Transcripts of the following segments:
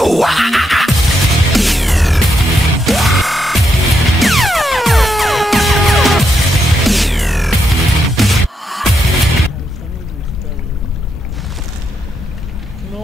No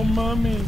mames.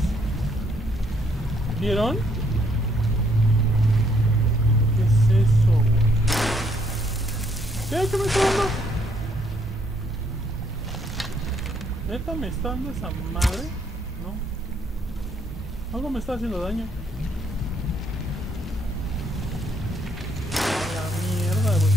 ¿Vieron? ¿Qué es eso? ¿Qué? ¿Qué me está dando? ¿Neta me está dando esa madre? Algo me está haciendo daño. La mierda, güey.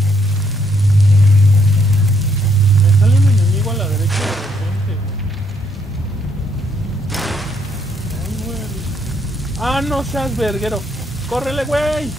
Me sale un enemigo a la derecha de repente, güey. Güey. Ah, no seas verguero. ¡Córrele, güey!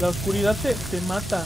La oscuridad te, te mata.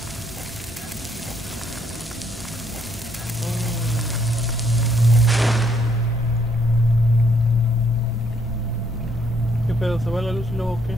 ¿Qué pedo? ¿Se va la luz y luego qué?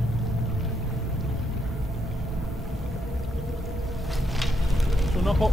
Es un ojo.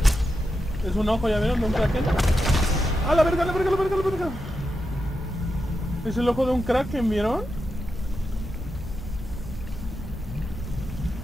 Es un ojo, ¿ya vieron? De un kraken. ¡Ah, la verga, la verga, la verga, la verga! Es el ojo de un kraken, ¿vieron?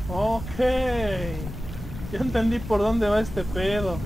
Ok. Ya entendí por dónde va este pedo.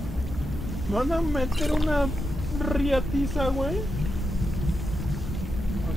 ¿Me van a meter una riatiza, güey?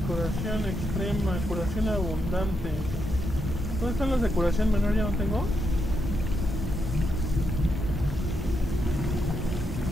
Curación extrema, curación abundante. ¿Dónde están las de curación menor? ¿Ya no tengo?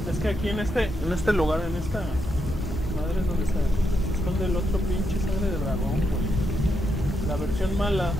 Es que aquí en este, en este lugar, en esta madre es donde se esconde el otro pinche sangre de dragón, güey. La versión mala.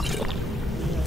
Mía.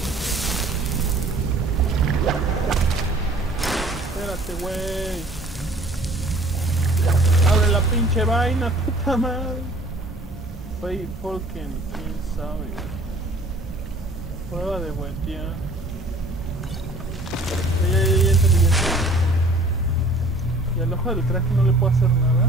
Espérate, güey. Abre la pinche vaina, puta madre. Fey Falken, quién sabe. Prueba de vueltear. Ya. Y al ojo del crack no le puedo hacer nada.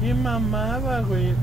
Qué mamada, güey.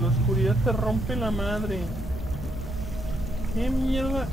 La oscuridad te rompe la madre. Qué mierda.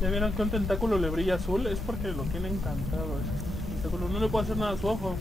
¿Ya vieron que un tentáculo le brilla azul? Es porque lo tiene encantado ese tentáculo. No le puedo hacer nada a su ojo.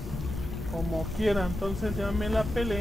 Como quiera, entonces ya me la. Mierda.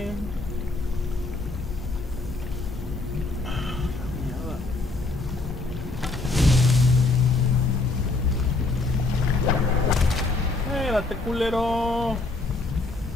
Espérate, culero.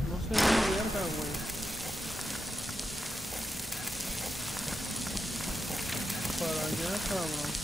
No sé verga, güey. Para allá, cabrón.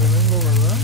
Vengo, ¿verdad?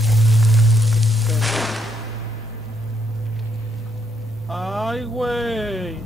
Ay, güey.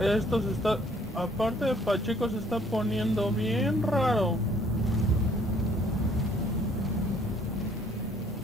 Esto se está... Aparte de Pacheco se está poniendo bien raro.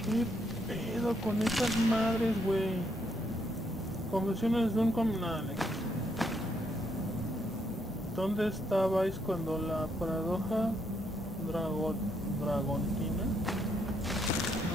¿Qué pedo con estas madres, güey? Confesiones de un comunal. ¿Dónde estabais cuando la paradoja dragon, dragontina?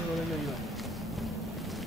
Lo he leído.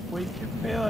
Güey, qué pedo.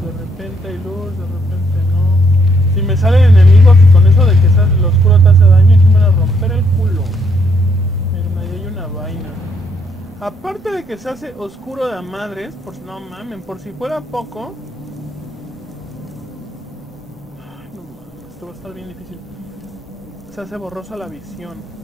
De repente hay luz, de repente no. Si me salen enemigos y con eso de que lo oscuro te hace daño, aquí me van a romper el culo. Ahí hay una vaina. Aparte de que se hace oscuro de madres, por si no mamen, por si fuera poco. Esto va a estar bien difícil. Se hace borrosa la visión.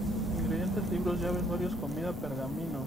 Ingredientes, libros, llaves, varios, comida, pergaminos.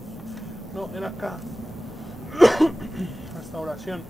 No, era acá. Restauración.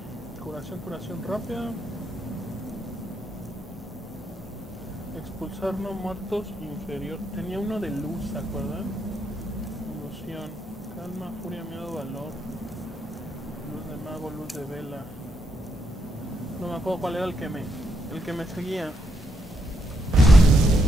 Curación, curación rápida. Expulsar no muertos inferior. Tenía uno de luz, ¿se acuerdan? Ilusión. Calma, furia, miedo, valor. Luz de mago, luz de vela. No me acuerdo cuál era el que me. El que me seguía.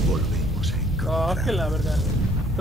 Volvemos a Ah, encontrar. que la verdad.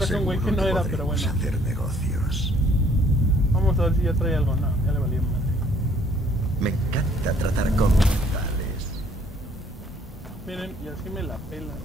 Traje un güey que no era, pero bueno. hacer negocios. Vamos a ver si ya trae algo. No, ya le valía madre. Me encanta tratar con mortales. Miren, y así me la pelan.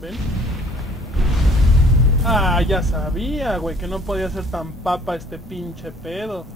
¿Ven? Ah, ya sabía, güey, que no podía ser tan papa este pinche pedo.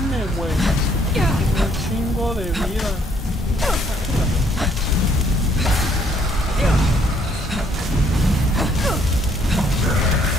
Mames, güey. Un chingo de vida.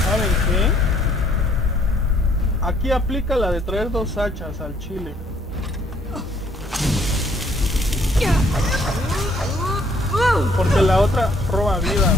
¿Saben qué? Aquí aplica la de traer dos hachas al chile. Porque la otra roba vida.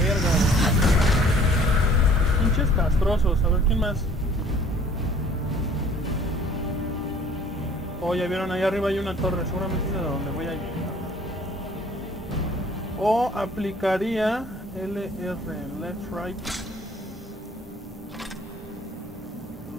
Verga. Pinches castrosos. A ver quién más. Oh, ya vieron, ahí arriba hay una torre. Seguramente es de donde voy a llegar. O aplicaría LR, left, right.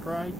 Right.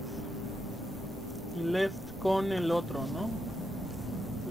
Y left con el otro, ¿no?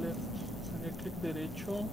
Left. Sería clic derecho.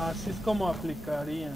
Así es como aplicaría.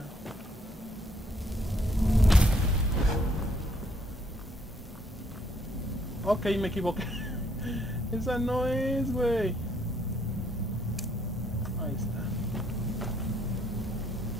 Ok, me equivoqué. Esa no es, güey. Ahí está.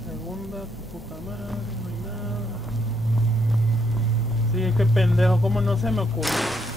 Segunda, puta madre, no hay nada. Sí, qué pendejo, ¿cómo no se me ocurre?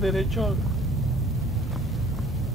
Derecho...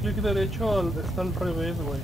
Clic derecho está al revés, güey.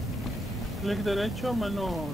Clic derecho, mano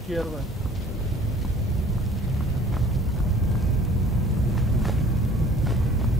izquierda.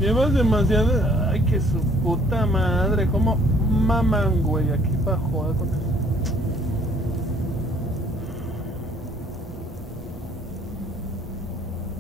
Llevas demasiado... Ay, que su puta madre. ¿Cómo maman, güey? Aquí para joder con eso.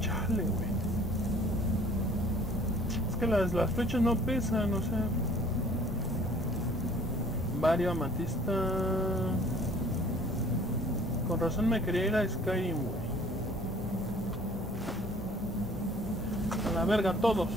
Chale, güey. Que las, las flechas no pesan, o sea... Vario Amatista... Con razón me quería ir a Skyrim, güey. A la verga, todos.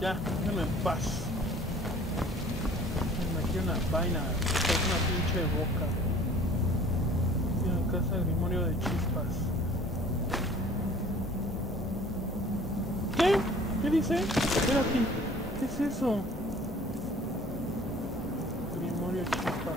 Ya, déjenme en paz. Aquí una vaina. Es una pinche boca. Tiene casa Grimorio de chispas. ¿Qué? ¿Qué dice? Espérate. ¿Qué es eso? Grimorio.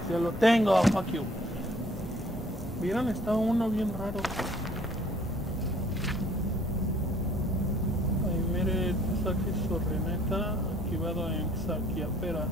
Ya lo tengo, fuck you. Vieron, está uno bien raro. Aimere Tusaki Sorreneta, activado en Xaquiaperas.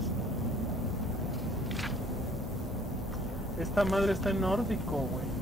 Esta madre está en nórdico, güey.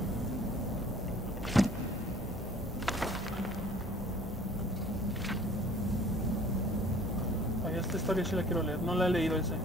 Ay, esta historia sí la quiero leer, no la he leído ese.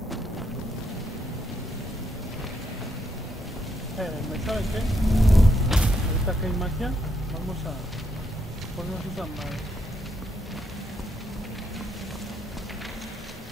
Espérenme, ¿saben qué? Ahorita que hay magia, vamos a ponernos esa madre.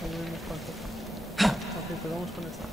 Ahí hay unos cuantos. Ok, pero vamos con esta.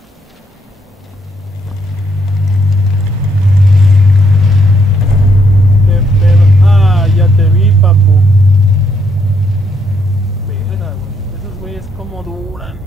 ¿Qué pedo? Ah, ya te vi, papu. Verga, güey. Esos güeyes como duran.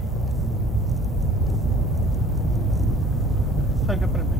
¿Saben qué prende?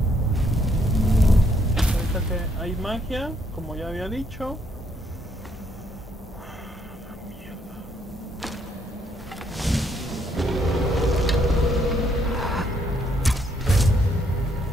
Ahorita que hay magia, como ya había dicho.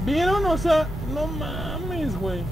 ¿Vieron? O sea, no mames, güey.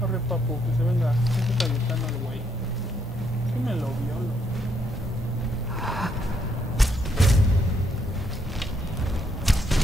Corre, papu, que se venga. Ese Cayetano, el güey. Sí me lo violo.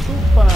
¡Chupa!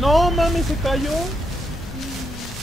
¡No mames, se cayó!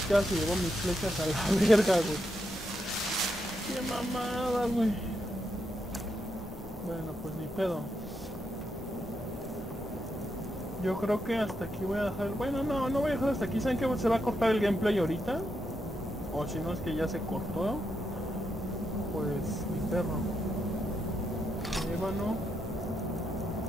Ya se llevó mis flechas a la verga, güey. ¡Qué mamada, güey! Bueno, pues ni pedo. Yo creo que hasta aquí voy a dejar... Bueno, no, no voy a dejar hasta aquí. ¿Saben que se va a cortar el gameplay ahorita? O si no es que ya se cortó. Pues mi perro. Ébano.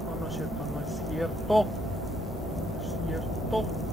No, no es cierto, no es cierto. No es cierto.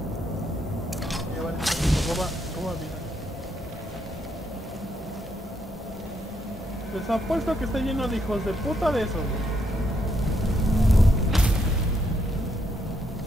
Les apuesto que está lleno de hijos de puta de esos.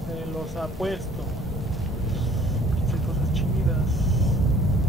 Se los apuesto. Qué cosas chidas.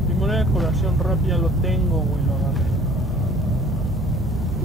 De curación rápida lo tengo, güey, lo agarré.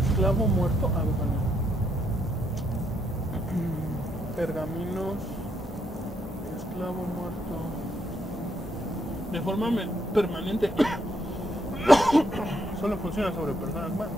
Esclavo muerto. A ver, vale. Pergaminos. Esclavo muerto. De forma permanente. Solo funciona sobre personas. Bueno.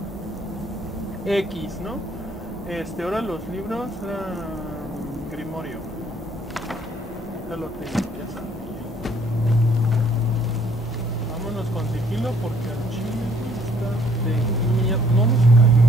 X, ¿no? Este, ahora los libros eran Grimorio. Ya lo tengo, ya sabía. Vámonos con sigilo porque al chile está de mierda. No nos cayó.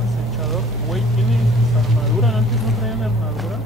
Acechador. Güey, tiene armadura. Antes no traían armadura.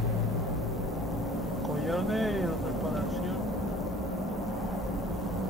Collar de reparación.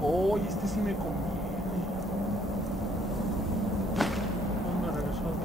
Oh, y este sí me conviene. Me regresó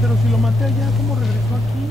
pero si lo maté allá, ¿cómo regresó aquí?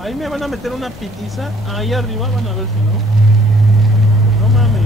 Ahí me van a meter una pitiza. Ahí arriba van a ver si no. No mames.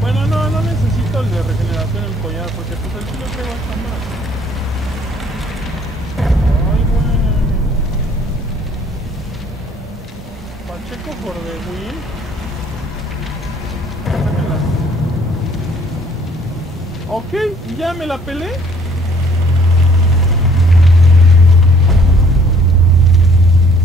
Bueno, no, no necesito el de regeneración el collar, porque pues el chile traigo hasta más. Ay, güey. Pacheco. Sáquenla. Ok, ya me la pelé.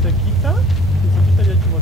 ¿Se quita? Si se quita ya chicos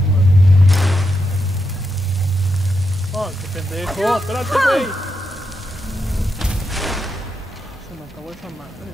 ¡Oh, qué pendejo! ¡Espérate, güey! Se me acabó esa madre.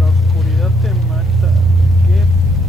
La oscuridad te mata.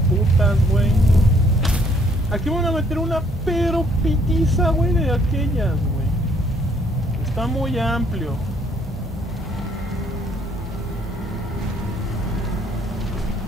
¡Qué putas, güey! Aquí van a meter una pero pitiza, güey, de aquellas, güey. Está muy amplio.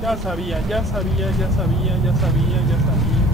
Ya sabía, ya sabía, ya sabía, ya sabía, ya sabía.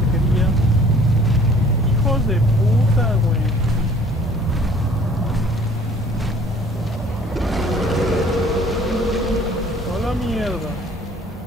Que quería. Hijos de puta, güey.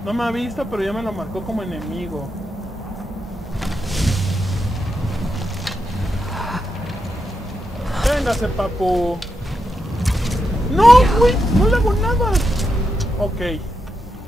No me ha visto, pero ya me lo marcó como enemigo. Véngase, papu. ¡No, güey! ¡No le hago nada! Ok.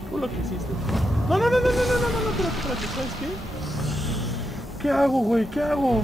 Tú lo que hiciste. No, no, no, no, no, no, no, no, espérate, espérate, ¿sabes qué? ¿Qué hago, güey? ¿Qué hago?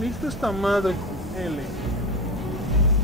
Listo esta madre. L.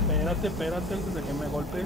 Espérate, espérate antes de que me golpee.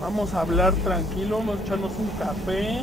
Vamos a hablar tranquilo, vamos a echarnos un café.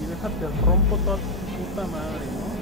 Y déjate rompo toda tu puta madre, ¿no?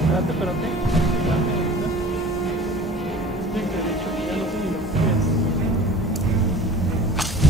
Espérate, espérate.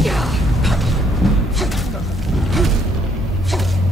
Ya.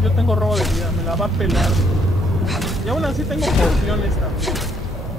Yo tengo robo de vida, me la va a pelar. Y aún así tengo pociones también.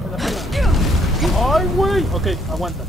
Me la. ¡Ay, güey! Ok, aguanta.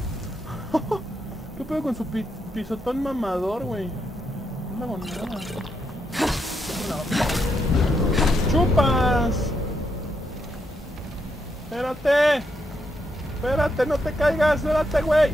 ¿Qué pedo con su pi- pisotón mamador, güey? No hago nada. ¡Chupas! Espérate. Espérate, no te caigas. Espérate, güey.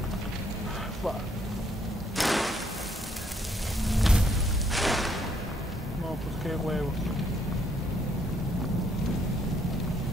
No, pues qué huevos.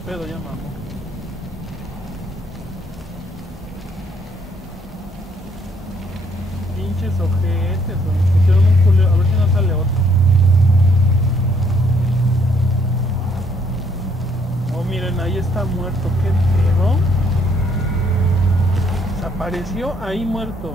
Pedo ya mamó. Pinches ojetes, güey. Pusieron un culero. A ver si no sale otro. Oh, miren, ahí está muerto. ¿Qué pedo? Desapareció ahí muerto.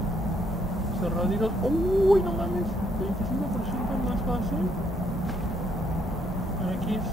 Cerraditos. Uy, no mames. 25% más fácil. X. X.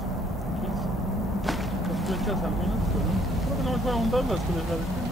Las flechas al menos, pero creo que no me fueron dos las que les.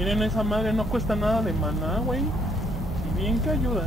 Miren esa madre, no cuesta nada de maná, güey. Y bien que ayuda.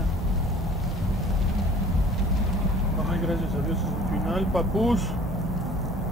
Ay, gracias a Dios es el final, papus.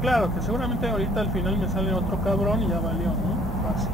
Claro, que seguramente ahorita al final me sale otro cabrón y ya valió, ¿no? Fácil.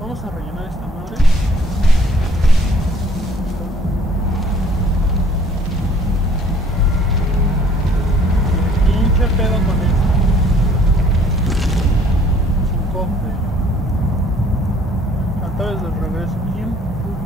Vamos a rellenar esta madre. Pinche pedo con esto. Sin cofre. Cantares del regreso. ¿Quién?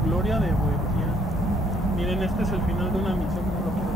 Gloria de Boetia. Miren, este es el final de una misión que no lo quiero.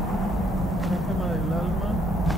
La gema del alma.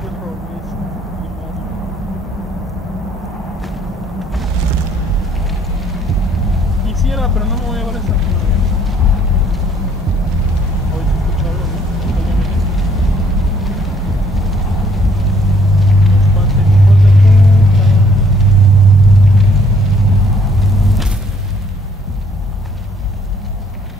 Terrorista. Limón.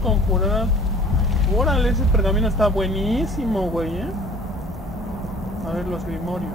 Conjurar. Órale, ese pergamino está buenísimo, güey, ¿eh? A ver, los grimorios.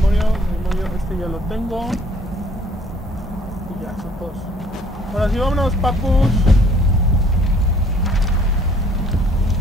Grimorio, este ya lo tengo. Y ya, son todos. Ahora sí, vámonos, papus.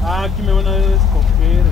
Ah, aquí me van a escoger.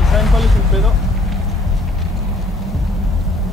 ¿Y saben cuál es el pedo?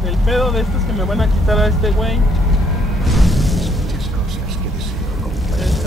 El pedo de esto es que me van a quitar a este güey.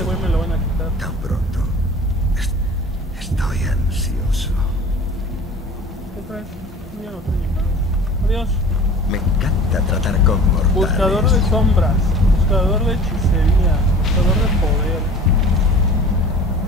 Comprender güey me lo van a quitar. tan pronto. Es- Estoy ansioso. ¿Qué traes? Ya no nada. Adiós. Me encanta tratar con mortales. Buscador de sombras. Buscador de hechicería. Buscador de poder.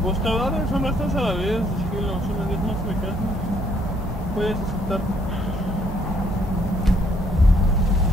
Buscador de sombras estás a la vez. Sigilo. Son las 10 más mecanismos. Puedes aceptar.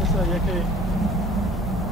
Esa ya que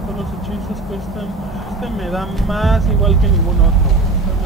todos los hechizos cuestan. Este me da más igual que ningún otro.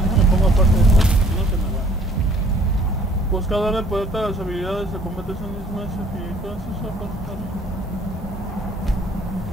Déjame pongo aparte de esto. No se me va. Buscador de poder todas las habilidades de combate son mismas ojos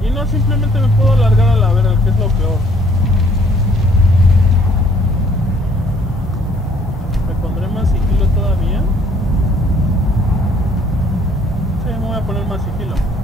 Y no simplemente me puedo largar a la verga, que es lo peor. ¿Me pondré más sigilo todavía? Sí, me voy a poner más sigilo.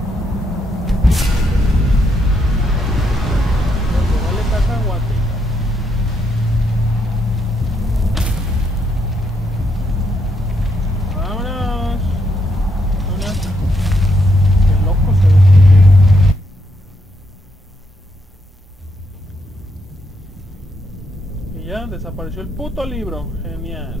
Desapareció el puto libro. Genial.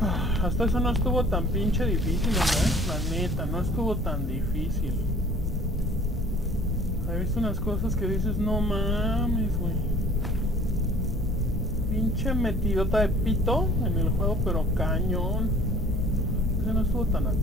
Ah, Hasta eso no estuvo tan pinche difícil, ¿no? La neta, no estuvo tan difícil. He visto unas cosas que dices, no mames, güey. Pinche metidota de pito en el juego, pero cañón. Ese no estuvo tan acá.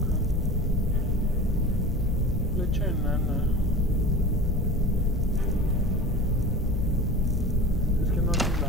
Leche de nana.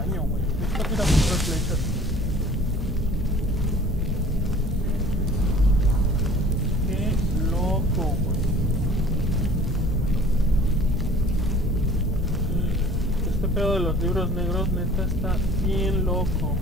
Daño, güey. Necesito que ir a comprar flechas. Qué loco, güey. Este pedo de los libros negros neta está bien loco.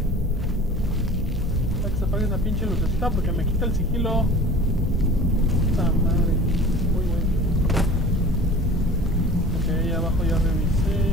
Para que se apague esa pinche lucecita porque me quita el sigilo. Puta madre. Uy, güey. Ok, ahí abajo ya revisé.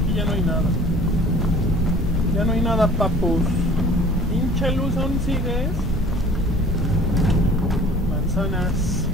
Aquí ya no hay nada. Ya no hay nada, papus. Pinche luz aún sigues. Manzanas.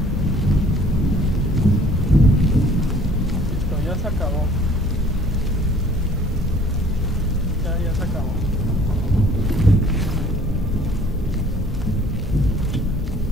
Listo, ya se acabó. Ya, ya se acabó.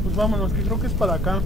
Pues vámonos, que creo que es para acá.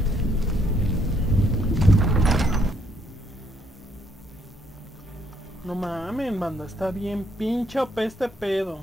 No mamen, banda, está bien pinche OP este pedo.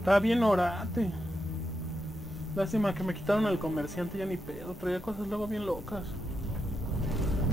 Está bien orate. Lástima que me quitaron al comerciante, ya ni pedo. Traía cosas luego bien locas.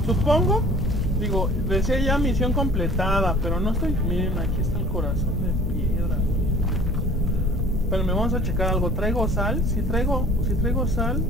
Supongo, digo, decía ya misión completada, pero no estoy... Miren, aquí está el corazón de piedra. Pero me vamos a checar algo. ¿Traigo sal? Si traigo, si traigo sal...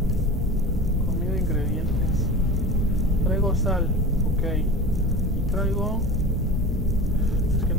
Comida ingredientes. Traigo sal, ok. Y traigo...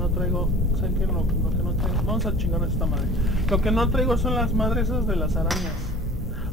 No traigo... ¿Saben qué? Lo, lo que no traigo... Vamos a chingar esta madre. Lo que no traigo son las madres esas de las arañas.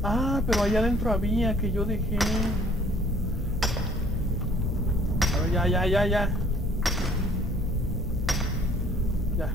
Ah, pero allá adentro había que yo dejé... Ya, ya, ya, ya. Ya.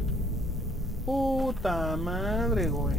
Puta madre, güey.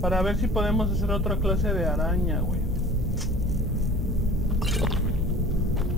Para ver si podemos hacer otra clase de araña, güey.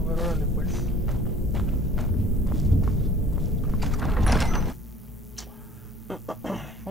A ver, pues.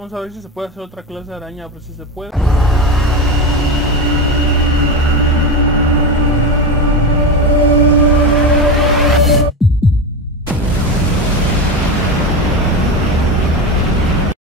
Vamos a ver si se puede hacer otra clase de araña, a ver si se puede.